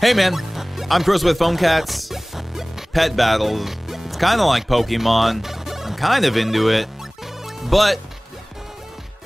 Hey man, I'm Chris with Phone Cats. Pet battles. It's kind of like Pokemon. I'm kind of into it. But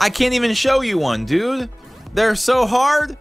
I can't even show you one, dude. They're so hard.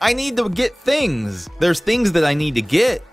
I need to get things. There's things that I need to get.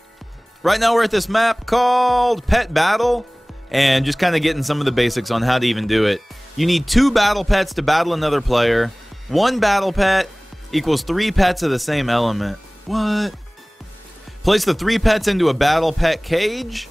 Right now we're at this map called Pet Battle and just kind of getting some of the basics on how to even do it. You need two battle pets to battle another player. One battle pet equals three pets of the same element. What? Place the three pets into a battle pet cage.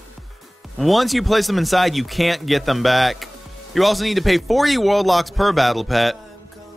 Once you place them inside, you can't get them back. You also need to pay 40 world locks per battle pet.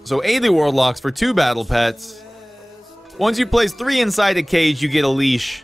So 80 world locks for two battle pets. Once you place three inside a cage, you get a leash.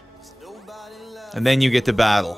And then you get to battle.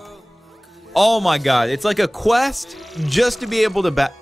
Oh my god, it's like a quest just to be able to bat.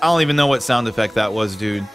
I don't even know what sound effect that was, dude.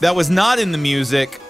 That was not in the music.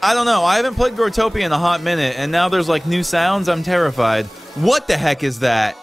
I don't know. I haven't played Growtopia in a hot minute, and now there's like new sounds. I'm terrified. What the heck is that?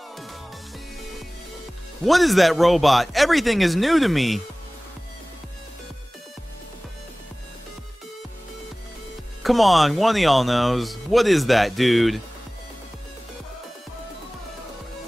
What is that robot? Everything is new to me. Come on, one of y'all knows. What is that, dude?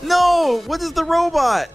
No! What is the robot?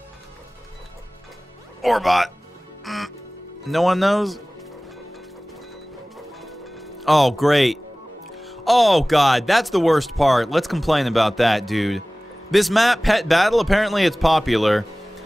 Orbot. Mm. No one knows? Oh, great. Oh, God. That's the worst part. Let's complain about that, dude. This map, Pet Battle, apparently it's popular.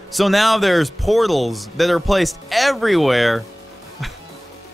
So now there's portals that are placed everywhere.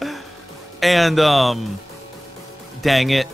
and, um... Dang it.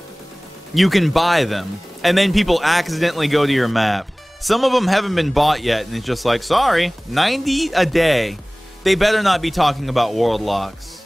You can buy them. And then people accidentally go to your map. Some of them haven't been bought yet, and it's just like, sorry, 90 a day. They better not be talking about world locks.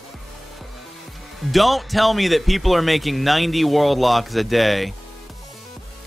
Don't tell me that people are making 90 world locks a day.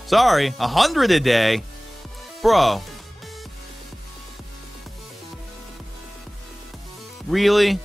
Sorry, 100 a day? Bro. Really?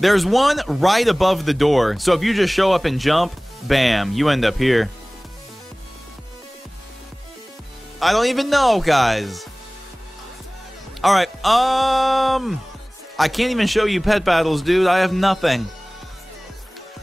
There's one right above the door. So if you just show up and jump, bam, you end up here. I don't even know, guys. All right, um... I can't even show you pet battles, dude. I have nothing.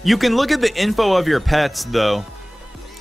You can look at the info of your pets, though,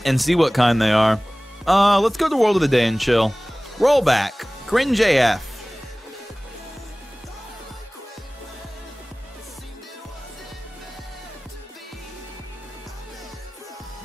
and see what kind they are. Uh, let's go to World of the Day and chill. Rollback. Cringe AF.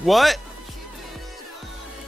What?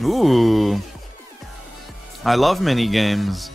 Ooh. I love mini games.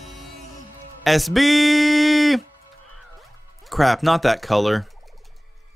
SB! Crap, not that color.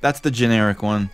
That's the generic one.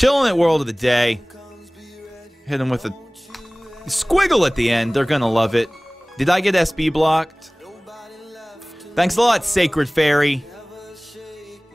Chilling at World of the Day. Hit them with a squiggle at the end. They're gonna love it. Did I get SB blocked? Thanks a lot, Sacred Fairy.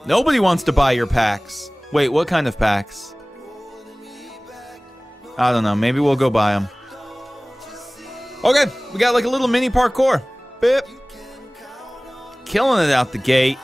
Nobody wants to buy your packs. Wait, what kind of packs? I don't know. Maybe we'll go buy them. Okay, we got like a little mini parkour. Bip. Killing it out the gate.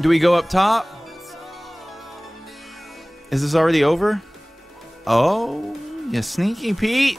Do we go up top? Is this already over? Oh, you sneaky Pete.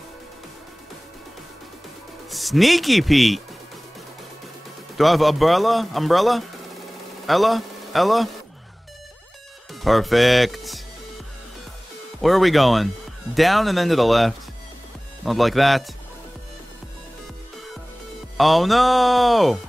Sneaky Pete. Do I have umbrella? Umbrella? Ella? Ella? Perfect. Where are we going? Down and then to the left. Not like that. Oh no!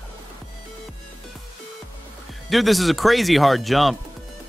Dude, this is a crazy hard jump.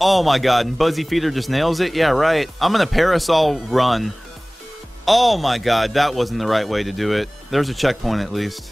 Oh my god, and Buzzy Feeder just nails it? Yeah, right. I'm gonna parasol run. Oh my god, that wasn't the right way to do it. There's a checkpoint at least.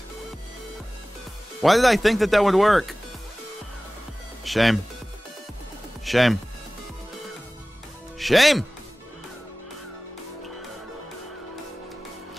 Why did I think that that would work? Shame. Shame. Shame!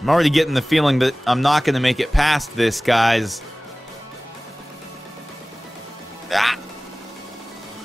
I'm already getting the feeling that I'm not going to make it past this, guys.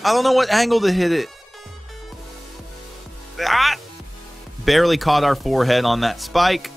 I don't know what angle to hit it. Ah! Barely caught our forehead on that spike.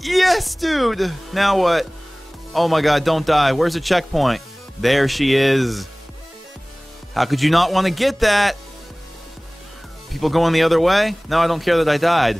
Yes, dude! Now what? Oh my god, don't die. Where's the checkpoint? There she is. How could you not want to get that? People going the other way? No, I don't care that I died.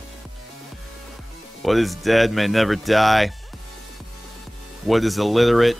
What is dead may never die. What is illiterate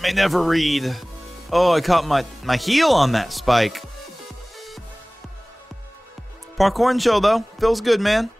may never read. Oh, I caught my, my heel on that spike. Parkour show though. Feels good, man.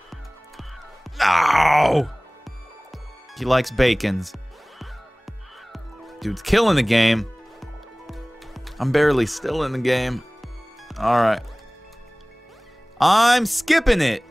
No! He likes bacons. Dude's killing the game. I'm barely still in the game. Alright. I'm skipping it.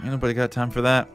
Ain't nobody got time for that.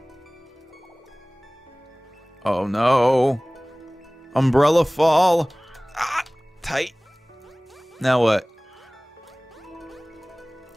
Oh no. Umbrella fall. Tight. Now what?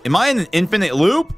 Am I in an infinite loop?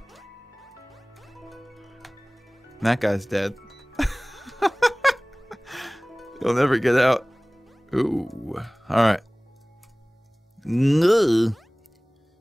That guy's dead. You'll never get out. Ooh. Alright.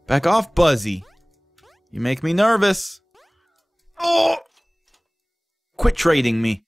Back off, Buzzy. You make me nervous. Oh! Quit trading me.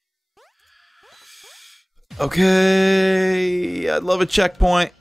Okay. I'd love a checkpoint.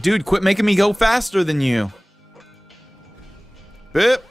Dude, quit making me go faster than you. Bip.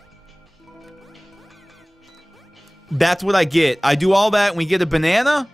That's what I get. I do all that and we get a banana?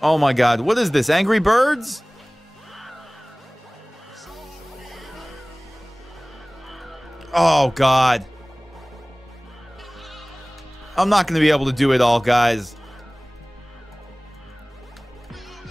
Oh my god, what is this? Angry Birds? Oh god. I'm not going to be able to do it all, guys.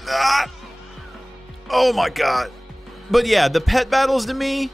Ah! Oh my god. But yeah, the pet battles to me.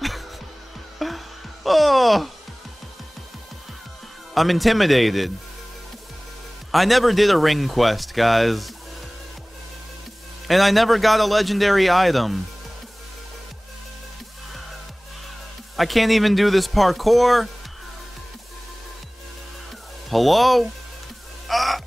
oh. I'm intimidated. I never did a ring quest, guys. And I never got a legendary item. I can't even do this parkour. Hello? Ah.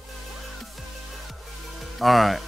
Alright.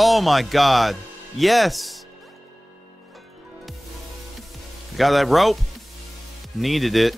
Oh my god. Yes. Got that rope. Needed it.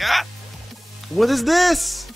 Ah. What is this?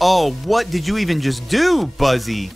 Oh, what did you even just do, Buzzy?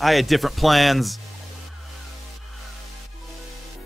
I had different plans.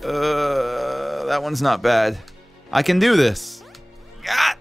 Uh, that one's not bad. I can do this. God.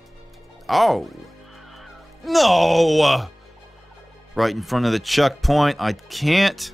Oh. No! Right in front of the checkpoint. I can't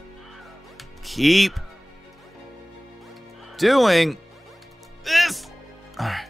keep doing this. Alright.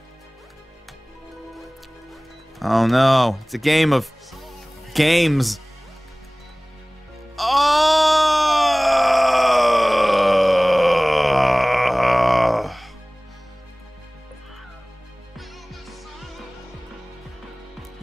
Oh no. It's a game of games. Oh!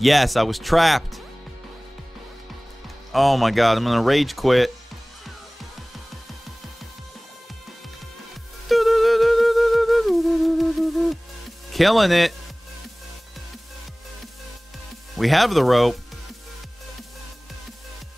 Yes, I was trapped. Oh my god, I'm gonna rage quit. Killing it. We have the rope.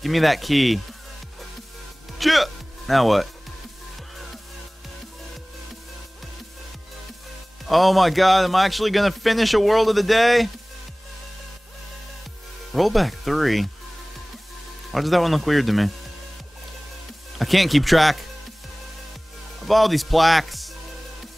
Give me that key. Ch now what? Oh my god, am I actually gonna finish a world of the day? Roll back three. Why does that one look weird to me? I can't keep track of all these plaques.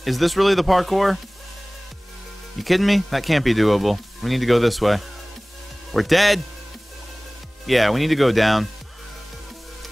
Is this really the parkour? You kidding me? That can't be doable. We need to go this way. We're dead. Yeah, we need to go down.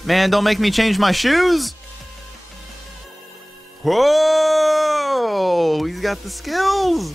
Man, don't make me change my shoes. Whoa! He's got the skills.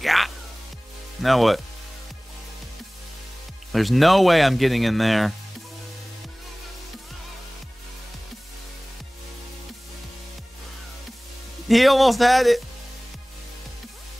Yeah. Now what? There's no way I'm getting in there. He almost had it.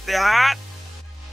Ah.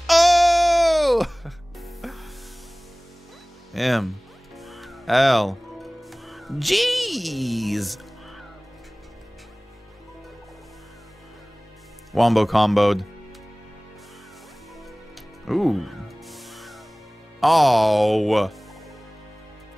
Oh! M. L. Jeez. Wombo comboed. Ooh. Oh.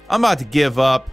I'm about to give up.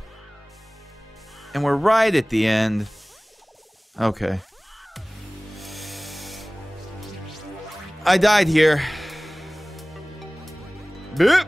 And we're right at the end. Okay. I died here. Boop.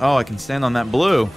Oh, I can stand on that blue.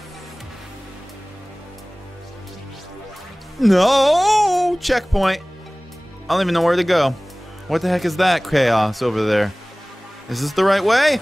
No! Checkpoint. I don't even know where to go. What the heck is that chaos over there? Is this the right way?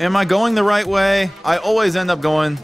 Am I going the right way? I always end up going...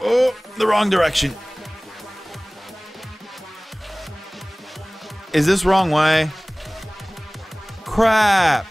Oh, the wrong direction. Is this wrong way? Crap.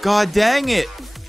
God dang it.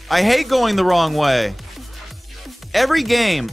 I hate going the wrong way. Every game.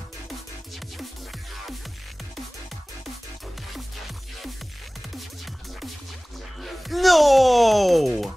No!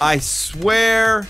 I swear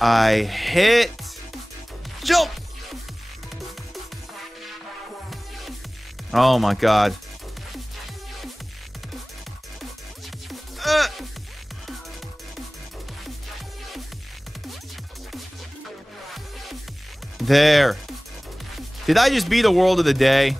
I hit. Jump! Oh my god. Uh. There. Did I just beat the world of the day?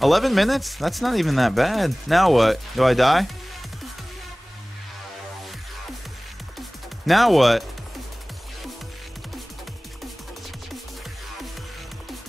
11 minutes? That's not even that bad. Now what? Do I die? Now what?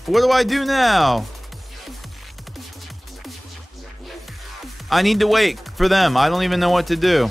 What do I do now? I need to wait for them. I don't even know what to do.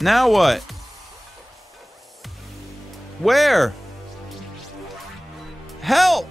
Now what? Where? Help!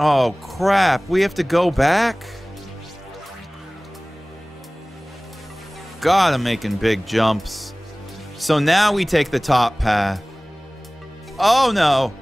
Oh, crap. We have to go back? God, I'm making big jumps. So now we take the top path. Oh, no.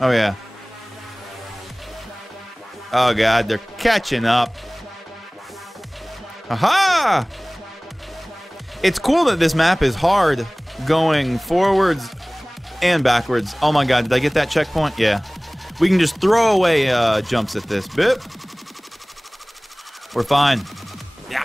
Oh, yeah. Oh, God. They're catching up. Aha! It's cool that this map is hard going forwards and backwards. Oh my god, did I get that checkpoint? Yeah. We can just throw away uh, jumps at this. Bip. We're fine. Yeah.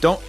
Don't.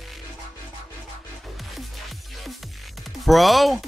Bro,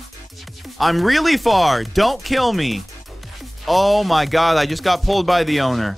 I'm really far. Don't kill me. Oh my god, I just got pulled by the owner.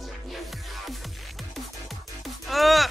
Uh,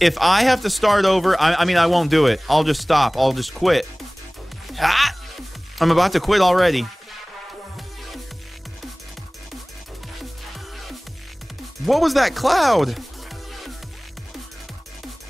if I have to start over, I, I mean, I won't do it. I'll just stop. I'll just quit. I'm about to quit already. What was that cloud?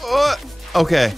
Uh, okay.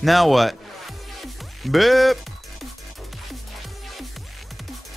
Now what? Boop.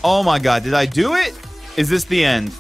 Oh my god, did I do it? Is this the end?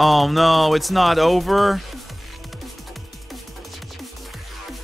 Oh no, it's not over.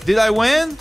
Did I win?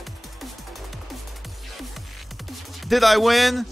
Did I win?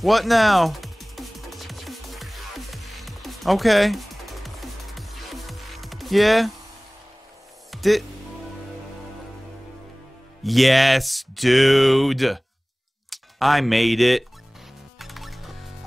What now? Okay. Yeah. Did... Yes, dude. I made it.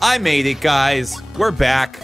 I made it, guys. We're back.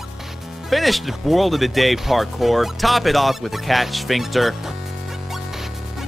Finish the World of the Day parkour. Top it off with a cat sphincter.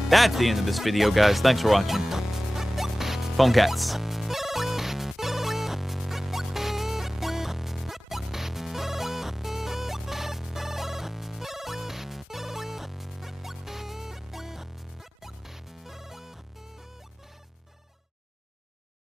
That's the end of this video, guys. Thanks for watching. Phone Cats.